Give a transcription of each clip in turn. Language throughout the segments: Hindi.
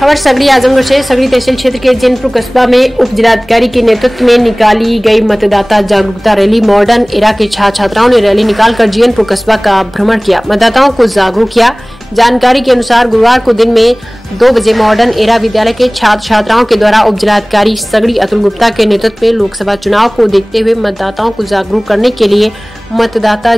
खबर सगड़ी आजमगढ़ से सगड़ी तहसील क्षेत्र के जैनपुर कस्बा में उप जिलाधिकारी के नेतृत्व में निकाली गई मतदाता जागरूकता रैली। मॉडर्न एरा के छात्र छात्राओं ने रैली निकालकर जैनपुर कस्बा का भ्रमण किया। मतदाताओं को जागरूक किया। जानकारी के अनुसार गुरुवार को दिन में दो बजे मॉडर्न एरा विद्यालय के छात्र छात्राओं के द्वारा उप जिलाधिकारी सगड़ी अतुल गुप्ता के नेतृत्व में लोकसभा चुनाव को देखते हुए मतदाताओं को जागरूक करने के लिए मतदाता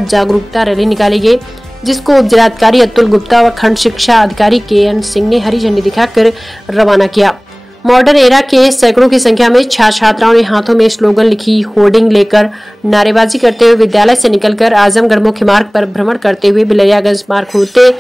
जागरूकता रैली निकाली गई। जिसको उप जिलाधिकारी अतुल गुप्ता व खंड शिक्षा अधिकारी के एन सिंह ने हरी झंडी दिखाकर रवाना किया। मॉडर्न एरा के सैकड़ों की संख्या में छात्र छात्राओं ने हाथों में स्लोगन लिखी, होर्डिंग लेकर नारेबाजी करते हुए विद्यालय से निकलकर आजमगढ़ मुख्य मार्ग पर भ्रमण करते हुए बिलरियागंज मार्ग होते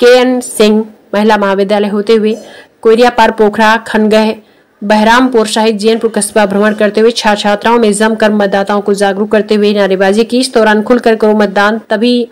के एन सिंह, महिला महाविद्यालय होते हुए कोयरिया पार पोखरा, खनगह, बहरामपुर सहित जैनपुर कस्बा भ्रमण करते हुए छात्र छात्राओं में जमकर मतदाताओं को जागरूक करते हुए नारेबाजी की। इस दौरान खुलकर करो मतदान, तभी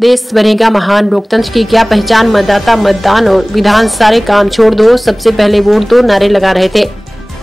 देश बनेगा महान लोकतंत्र की क्या पहचान? मतदाता मतदान और विधान सारे काम छोड़ दो, सबसे पहले वोट दो, नारे लगा रहे थे।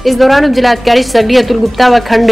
इस दौरान उप जिलाधिकारी सगड़ी अतुल गुप्ता व खंड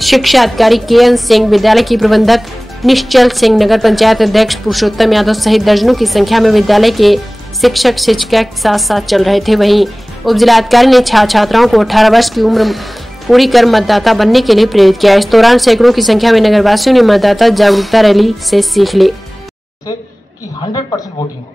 शिक्षा अधिकारी के एन सिंह, विद्यालय की प्रबंधक निश्चल सिंह, नगर पंचायत अध्यक्ष पुरुषोत्तम यादव सहित दर्जनों की संख्या में विद्यालय के शिक्षक, शिक्षिका साथ साथ चल रहे थे। वहीं उप जिलाधिकारी ने छात्र छात्राओं को 18 वर्ष की उम्र पूरी कर मतदाता बनने के लिए प्रेरित किया। इस दौरान सैकड़ों की संख्या में नगरवासियों ने मतदाता जागरूकता रैली से सीख ली। कि 100 परसेंट वोटिंग हो।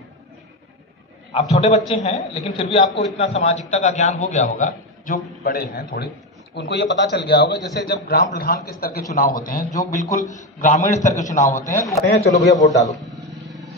आप छोटे बच्चे हैं, लेकिन फिर भी आपको इतना सामाजिकता का ज्ञान हो गया होगा, जो बड़े हैं थोड़े, उनको ये पता चल गया होगा, जैसे जब ग्राम प्रधान के स्तर के चुनाव होते हैं, जो बिल्कुल ग्रामीण स्तर के चुनाव होते हैं चलो भैया, वोट डालो।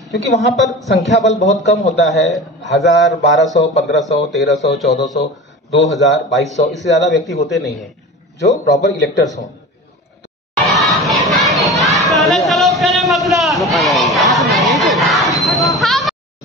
क्योंकि वहाँ पर संख्या बल बहुत कम होता है, हज़ार बारह सौ, पंद्रह सौ, तेरह सौ, चौदह सौ, दो हज़ार, बाईस सौ, इससे ज़्यादा व्यक्ति होते नहीं है, जो प्रॉपर इलेक्टर्स हों पहले चलो करें मतदान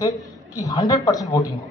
से कि 100 परसेंट वोटिंग हो।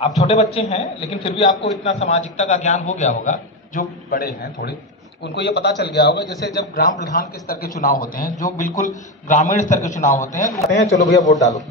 आप छोटे बच्चे हैं, लेकिन फिर भी आपको इतना सामाजिकता का ज्ञान हो गया होगा, जो बड़े हैं थोड़े, उनको ये पता चल गया होगा, जैसे जब ग्राम प्रधान के स्तर के चुनाव होते हैं, जो बिल्कुल ग्रामीण स्तर के चुनाव होते हैं, कहते हैं, चलो भैया, वोट डालो।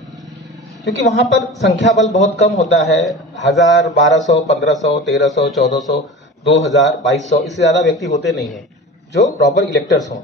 क्योंकि वहाँ पर संख्या बल बहुत कम होता है, हज़ार बारह सौ, पंद्रह सौ, तेरह सौ, चौदह सौ, दो हज़ार, बाईस सौ, इससे ज़्यादा व्यक्ति होते नहीं है, जो प्रॉपर इलेक्टर्स हों।